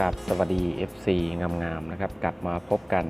กับสวัสดี FC งามๆนะครับ กลับมาพบกัน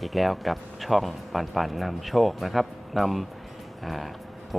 อีกแล้วกับช่องปันปันนำโชคนะครับนำโห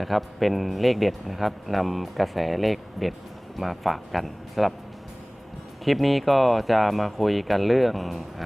นะครับเป็นเลขเด็ดนะครับนำกระแสเลขเด็ดมาฝากกันสำหรับคลิปนี้ก็จะมาคุยกันเรื่องอ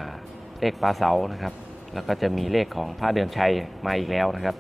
เลขปลาเสานะครับ แล้วก็จะมีเลขของพระเดือนชัยมาอีกแล้วนะครับ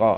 ก็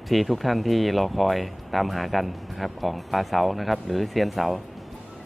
FC ทุกท่านที่รอคอยตามหากันนะครับของปลาเสานะครับ หรือเซียนเสา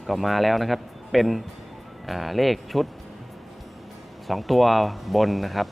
ก็มาแล้วนะครับ เป็นเลขชุด 2 ตัวบนนะครับ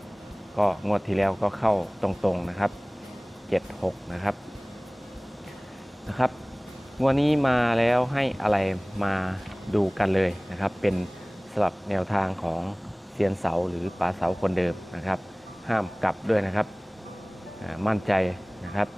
ก็งวดที่แล้วก็เข้าตรงๆนะครับ 76 นะครับนะครับงวดนี้มาแล้วให้อะไรมาดูกันเลยนะครับ เป็นสลับแนวทางของเซียนเสาหรือปลาเสาคนเดิมนะครับ ห้ามกลับด้วยนะครับมั่นใจนะครับ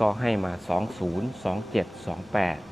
ก็ให้มา 20 27 28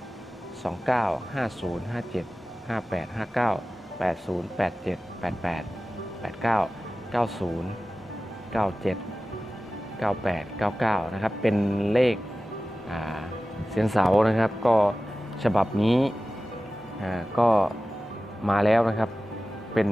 29 50 57 58 59 80 87 88 89 90 97 98 99 นะครับ เป็นเลขเสียนเสานะครับ ก็ฉบับนี้ก็มาแล้วนะครับ เป็น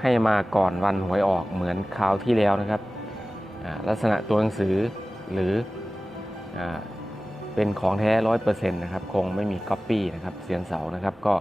ให้มาก่อนวันหวยออกเหมือนคราวที่แล้วนะครับ ลักษณะตัวหนังสือหรืออ เป็นของแท้ร้อยเปอร์เซ็นต์นะครับ คงไม่มีก๊อปปี้นะครับเซียนเสานะครับก็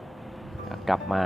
กลับมา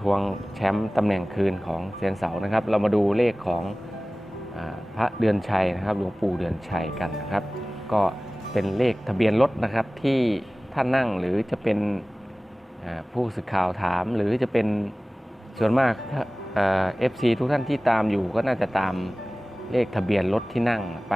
ทวงแชมป์ตำแหน่งคืนของเซียนเสานะครับ เรามาดูเลขของอพระเดือนชัยนะครับ หลวงปู่เดือนชัยกันนะครับ ก็เป็นเลขทะเบียนรถนะครับที่ท่านนั่งหรือจะเป็นผู้สื่อข่าวถาม หรือจะเป็นส่วนมากเอฟซีทุกท่านที่ตามอยู่ก็น่าจะตามเลขทะเบียนรถที่นั่งไป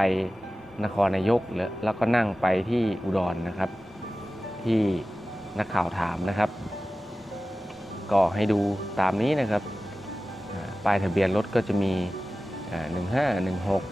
นครนายกแล้วแล้วก็นั่งไปที่อุดรนะครับ ที่นักข่าวถามนะครับ ก็ให้ดูตามนี้นะครับป้ายทะเบียนรถก็จะมีหนึ่งห้าหนึ่งหก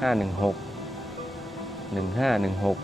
ห้าหนึ่งหกหนึ่งห้าหนึ่งหก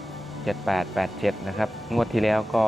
เจ็ดแปดแปดเจ็ดนะครับ งวดที่แล้วก็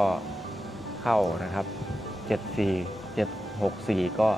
เข้านะครับเจ็ดสี่เจ็ดหกสี่ก็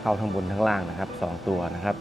เข้าทั้งบนทั้งล่างนะครับสองตัวนะครับ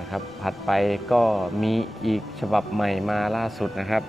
นะครับถัดไปก็มีอีกฉบับใหม่มาล่าสุดนะครับ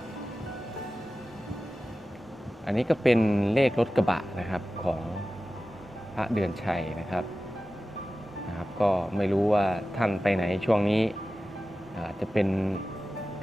อันนี้ก็เป็นเลขรถกระบะนะครับของพระเดือนชัยนะครับนะครับ ก็ไม่รู้ว่าท่านไปไหนช่วงนี้อาจจะเป็น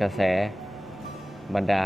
กระแสบรรดา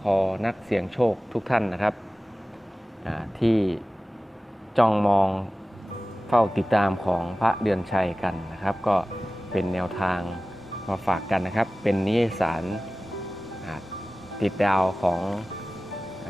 คอนักเสี่ยงโชคทุกท่านนะครับที่จ้องมองเฝ้าติดตามของพระเดือนชัยกันนะครับ ก็ เป็นแนวทางมาฝากกันนะครับ เป็นนิยสารติดดาวของอ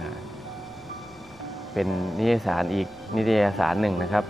เป็นนิยสารอีกนิตยสารหนึ่งนะครับ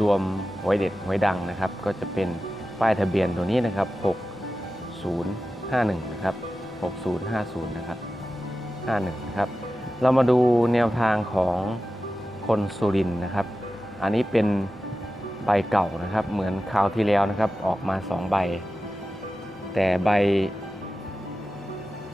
รวมหวยเด็ดหวยดังนะครับ ก็จะเป็นป้ายทะเบียนตัวนี้นะครับ 6051 นะครับ 6050 นะครับ 51 นะครับ เรามาดูแนวทางของคนสุรินทร์นะครับ อันนี้เป็น ใบเก่านะครับ เหมือนคราวที่แล้วนะครับ ออกมา 2 ใบ แต่ใบ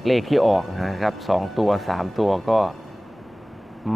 เลขที่ออกนะครับ 2 ตัว 3 ตัวก็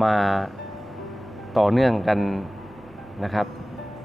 มาต่อเนื่องกันนะครับ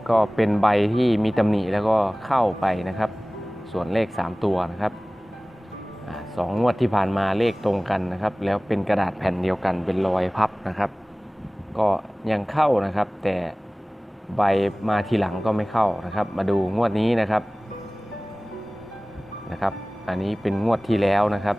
ก็เป็นใบที่มีตำหนิแล้วก็เข้าไปนะครับ ส่วนเลข 3 ตัวนะครับสองงวดที่ผ่านมาเลขตรงกันนะครับ แล้วเป็นกระดาษแผ่นเดียวกันเป็นรอยพับนะครับ ก็ยังเข้านะครับแต่ ใบมาทีหลังก็ไม่เข้านะครับ มาดูงวดนี้นะครับนะครับ อันนี้เป็นงวดที่แล้วนะครับ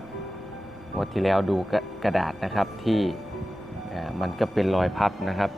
งวดที่แล้วดูกระกระดาษนะครับที่มันก็เป็นรอยพับนะครับ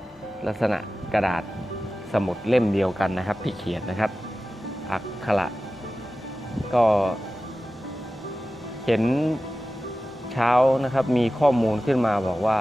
ลักษณะกระดาษสมุดเล่มเดียวกันนะครับที่เขียนนะครับ อักขระก็เห็นเช้านะครับมีข้อมูลขึ้นมาบอกว่า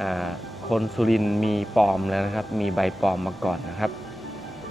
อ่า คนสุรินมีปลอมแล้วนะครับ มีใบปลอมมาก่อนนะครับ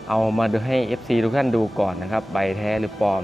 เอามาดูให้ FC ทุกท่านดูก่อนนะครับ ใบแท้หรือปลอม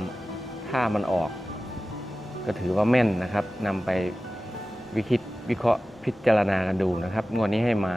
ถ้ามันออก ก็ถือว่าแม่นนะครับนำไปวิคิดวิเคราะห์พิจารณากันดูนะครับ งวดนี้ให้มา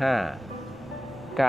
5 9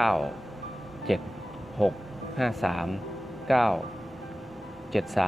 7 6 5 3 9 7 3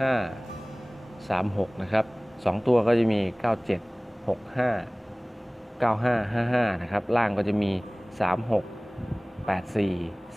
5 3 6 นะครับ 2 ตัวก็จะมี 97 65 95 55 นะครับ ล่างก็จะมี 36 84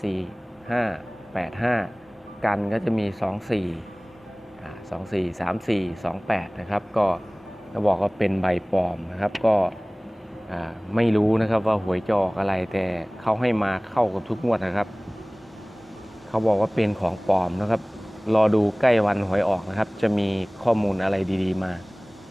45 85 กันก็จะมี 24อ่า24 34 28 นะครับ ก็เขาบอกว่าเป็นใบปลอมนะครับ ก็ไม่รู้นะครับว่าหวยจะออกอะไรแต่เขาให้มาเข้ากับทุกงวดนะครับเขาบอกว่าเป็นของปลอมนะครับ รอดูใกล้วันหวยออกนะครับ จะมีข้อมูลอะไรดี ๆ มา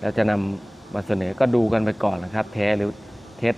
แล้วจะนำ มาเสนอก็ดูกันไปก่อนนะครับ แท้หรือเท็จ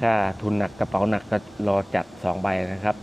ถ้าทุนหนักกระเป๋าหนักก็รอจัด2ใบนะครับ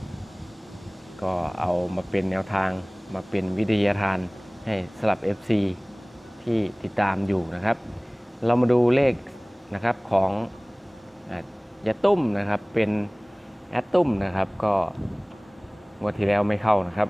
ก็เอามาเป็นแนวทางมาเป็นวิทยาทานให้สลับ FC ที่ติดตามอยู่นะครับ เรามาดูเลขนะครับของอยาตุ้มนะครับเป็นแอดตุ้มนะครับ ก็งวดที่แล้วไม่เข้านะครับ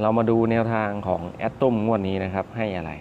เรามาดูแนวทางของแอดตุ้มงวดนี้นะครับให้อะไร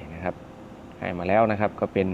ให้มาแล้วนะครับก็เป็น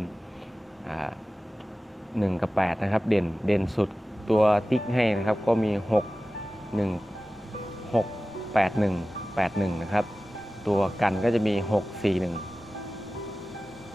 หนึ่งกับแปดนะครับเด่นเด่นสุดตัวติ๊กให้นะครับก็มีหกหนึ่งหกแปดหนึ่งแปดหนึ่งนะครับตัวกันก็จะมีหกสี่หนึ่ง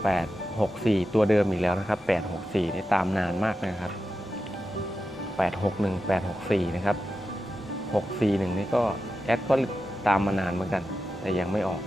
แปดหกสี่ตัวเดิมอีกแล้วนะครับแปดหกสี่นี่ตามนานมากนะครับแปดหกหนึ่งแปดหกสี่นะครับหกสี่หนึ่งนี่ก็แอดก็ตามมานานเหมือนกัน แต่ยังไม่ออก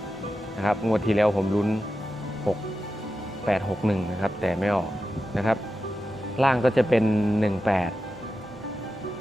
นะครับงวดที่แล้วผมลุ้นห กแปดหกหนึ่งนะครับ แต่ไม่ออกนะครับ ล่างก็จะเป็น 18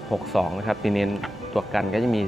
62 นะครับทีนี้ตัวกันก็จะมี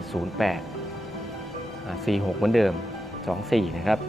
08อ่า46 เหมือนเดิม 24 นะครับ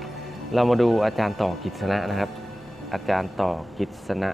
เรามาดูอาจารย์ต่อกิจสนะนะครับ อาจารย์ต่อกิจสนะ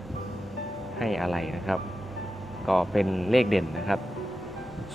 ให้อะไรนะครับ ก็เป็นเลขเด่นนะครับ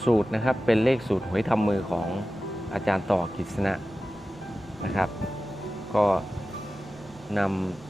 สูตรนะครับเป็นเลขสูตรหวยทำมือของอาจารย์ต่อกิจสนะนะครับ ก็นำ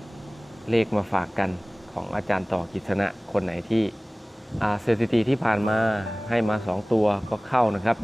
เลขมาฝากกันของอาจารย์ต่อกิจสนะคนไหนที่อ่าสถิติที่ผ่านมาให้มา 2 ตัวก็เข้านะครับ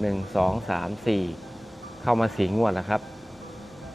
1 2 3 4 เข้ามาสีงวดแล้วครับ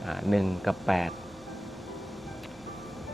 อ่า1กับ 8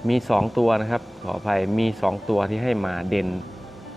มี 2 ตัวนะครับ ขออภัยมี 2 ตัวที่ให้มาเด่น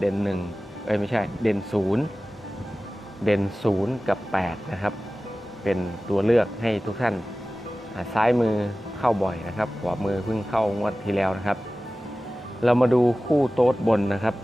เด่น1เอ้ยไม่ใช่เด่น0เด่น0กับ 8 นะครับ เป็นตัวเลือกให้ทุกท่านซ้ายมือ เข้าบ่อยนะครับ ขวามือเพิ่งเข้างวดที่แล้วนะครับ เรามาดูคู่โต๊ดบนนะครับ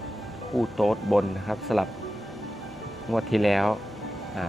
คู่โต๊ดบนนะครับสลับงวดที่แล้วอ่า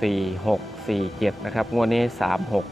สี่หกสี่เจ็ดนะครับงวดนี้สามหก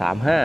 สามห้า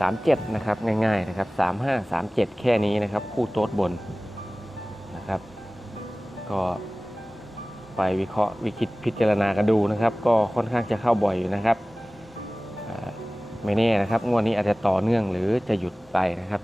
สามเจ็ดนะครับง่ายๆนะครับสามห้าสามเจ็ดแค่นี้นะครับ คู่โต๊ดบนนะครับ ก็ไปวิเคราะห์วิคิดพิจารณากันดูนะครับ ก็ค่อนข้างจะเข้าบ่อยอยู่นะครับ ไม่แน่นะครับ งวดนี้อาจจะต่อเนื่องหรือจะหยุดไปนะครับ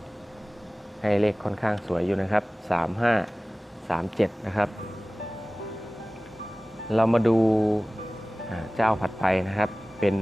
ให้เลขค่อนข้างสวยอยู่นะครับ 35 37 นะครับ เรามาดูเจ้าผัดไฟนะครับ เป็น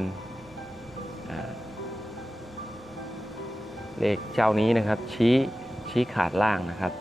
เลขเจ้านี้นะครับ ชี้ชี้ขาดล่างนะครับ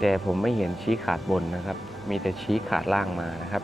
แต่ผมไม่เห็นชี้ขาดบนนะครับ มีแต่ชี้ขาดล่างมานะครับ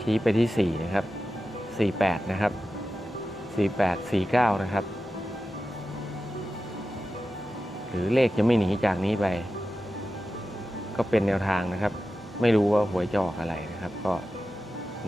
ชี้ไปที่ 4 นะครับ 48 นะครับ 48 49 นะครับ หรือเลขจะไม่หนีจากนี้ไป ก็เป็นแนวทางนะครับ ไม่รู้ว่าหวยจะออกอะไรนะครับ ก็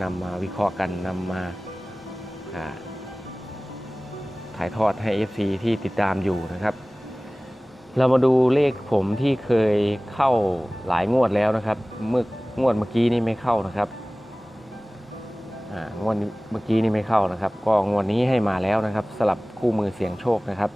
นำมาวิเคราะห์กันนำมาถ่ายทอดให้ FC ที่ติดตามอยู่นะครับ เรามาดูเลขผมที่เคยเข้าหลายงวดแล้วนะครับ เมื่องวดเมื่อกี้นี่ไม่เข้านะครับ งวดเมื่อกี้นี่ไม่เข้านะครับ ก็งวดนี้ให้มาแล้วนะครับ สลับคู่มือเสียงโชคนะครับ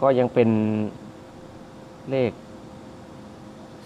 ก็ยังเป็นเลข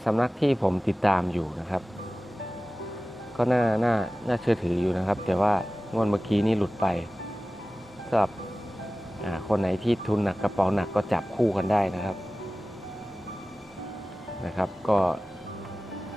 สำนักที่ผมติดตามอยู่นะครับ ก็น่าน่าน่าเชื่อถืออยู่นะครับ แต่ว่างวดเมื่อกี้นี่หลุดไปสำหรับคนไหนที่ทุนหนักกระเป๋าหนักก็จับคู่กันได้นะครับนะครับ ก็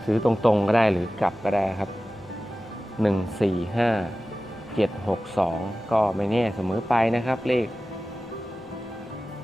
ซื้อตรงๆก็ได้หรือกลับก็ได้ครับ หนึ่งสี่ห้าเจ็ดหกสองก็ไม่แน่เสมอไปนะครับเลข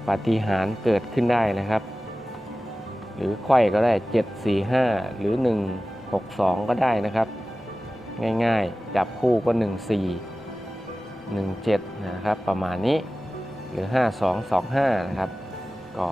ปาฏิหาริย์เกิดขึ้นได้นะครับ หรือไขว้ก็ได้ 7 4 5 หรือ 1 6 2 ก็ได้นะครับ ง่ายๆ จับคู่ก็ 1 4 1 7 นะครับ ประมาณนี้หรือ 5 2 2 5 นะครับ ก็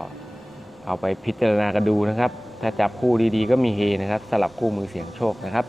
เอาไปพิจารณากันดูนะครับ ถ้าจับคู่ดีๆ ก็มีเฮนะครับสลับคู่มือเสียงโชคนะครับ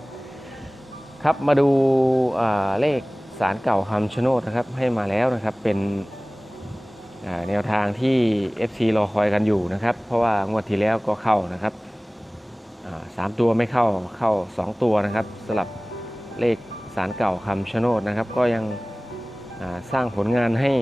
ครับมาดูาเลขสารเก่าคำชโนดนะครับให้มาแล้วนะครับเป็นแนวทางที่ FC รอคอยกันอยู่นะครับ เพราะว่างวดที่แล้วก็เข้านะครับสามตัวไม่เข้าเข้า 2 ตัวนะครับสลับเลขสารเก่าคำชโนดนะครับ ก็ยังสร้างผลงานให้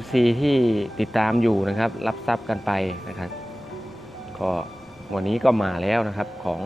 FC ที่ติดตามอยู่นะครับ รับทรัพย์กันไปนะครับ ก็วันนี้ก็มาแล้วนะครับของ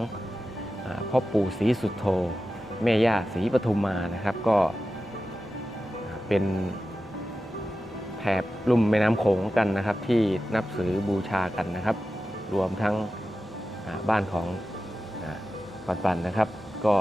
อพ่อปู่ศรีสุโธ แม่ย่าศรีปทุมมานะครับ ก็เป็นแถบลุ่มแม่น้ำโขงกันนะครับ ที่นับถือบูชากันนะครับ รวมทั้งบ้านของปันปันนะครับ ก็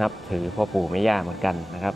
นับถือพ่อปู่แม่ย่าเหมือนกันนะครับ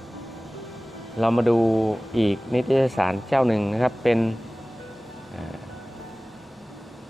เรามาดูอีกนิตยสารเจ้าหนึ่งนะครับเป็น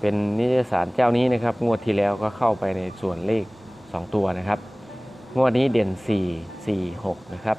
เป็นนิตยสารเจ้านี้นะครับ งวดที่แล้วก็เข้าไปในส่วนเลข 2 ตัวนะครับ งวดนี้เด่น 4 4 6 นะครับ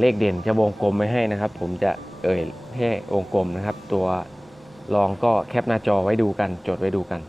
เลขเด่นจะวงกลมไม่ให้นะครับ ผมจะเอ่ยแค่วงกลมนะครับ ตัวรองก็แคปหน้าจอไว้ดูกัน จดไว้ดูกัน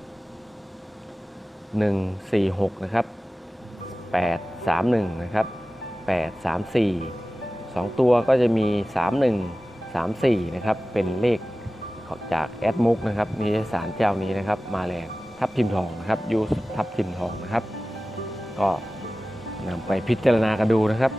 1 4 6 นะครับ 8 3 1 นะครับ 8 3 4สองตัวก็จะมี 31 34 นะครับ เป็นเลขจากแอดมุกนะครับนิยสารเจ้านี้นะครับ มาแรงทับทิมทองนะครับยูทับทิมทองนะครับ ก็ นำไปพิจารณากันดูนะครับ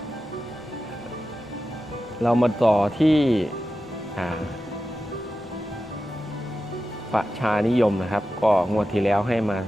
เรามาต่อที่ประชานิยมนะครับ ก็งวดที่แล้วให้มา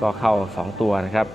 ก็เข้า 2 ตัวนะครับ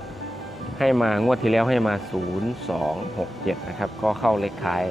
ให้มางวดที่แล้วให้มา 0 2 6 7 นะครับ ก็เข้าเลขท้าย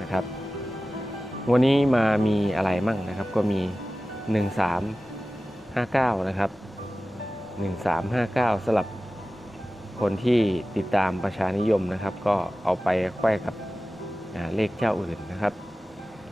นะครับ วันนี้มามีอะไรมั่งนะครับ ก็มี 1 3 5 9 นะครับ 1 3 5 9 สลับ คนที่ติดตามประชานิยมนะครับ ก็เอาไปแขว้กับเลขเจ้าอื่นนะครับ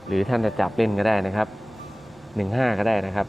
หรือท่านจะจับเล่นก็ได้นะครับ 15 ก็ได้นะครับ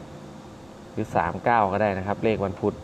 หรือ 39 ก็ได้นะครับ เลขวันพุธ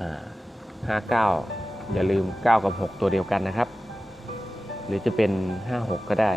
อ่า59 อย่าลืม 9 กับ 6 ตัวเดียวกันนะครับ หรือจะเป็น 56 ก็ได้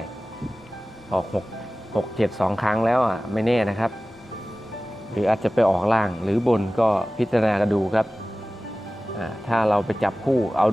ออก 6 6 7 2 ครั้งแล้วอะไม่แน่นะครับ หรืออาจจะไปออกล่างหรือบนก็พิจารณากันดูครับ ถ้าเราไปจับคู่เอา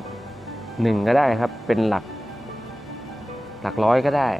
1ก็ได้ครับ เป็นหลักหลักร้อยก็ได้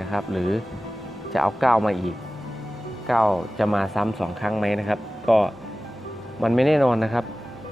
นะครับ หรือจะเอา 9 มาอีก 9 จะมาซ้ำสองครั้งไหมนะครับ ก็มันไม่แน่นอนนะครับ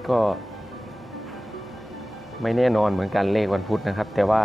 ก็ ไม่แน่นอนเหมือนกันเลขวันพุธนะครับ แต่ว่า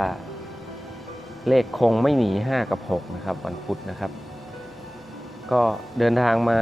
เลขคงไม่หนี 5 กับ 6 นะครับ วันพุธนะครับ ก็เดินทางมา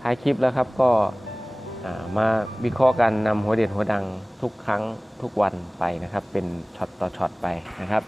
ท้ายคลิปแล้วครับก็ มาวิเคราะห์กันนำหัวเด่นหัวดังทุกครั้งทุกวันไปนะครับ เป็นช็อตต่อช็อตไปนะครับ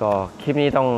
ก็คลิปนี้ต้อง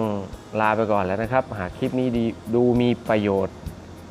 ลาไปก่อนแล้วนะครับ หากคลิปนี้ดีดูมีประโยชน์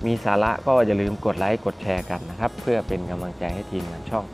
มีสาระก็อย่าลืมกดไลค์กดแชร์กันนะครับ เพื่อเป็นกำลังใจให้ทีมงานช่อง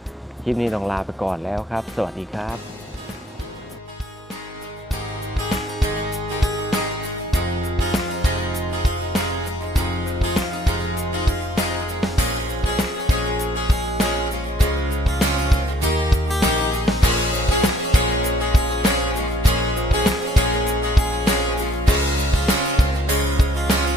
คลิปนี้ต้องลาไปก่อนแล้วครับ สวัสดีครับ